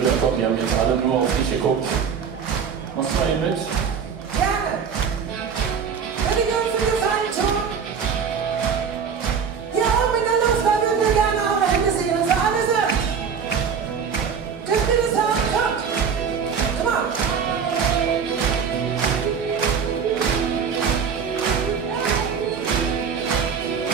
Müller, komm, die haben jetzt alle nur auf dich geguckt. Machst du mal hier mit?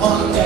on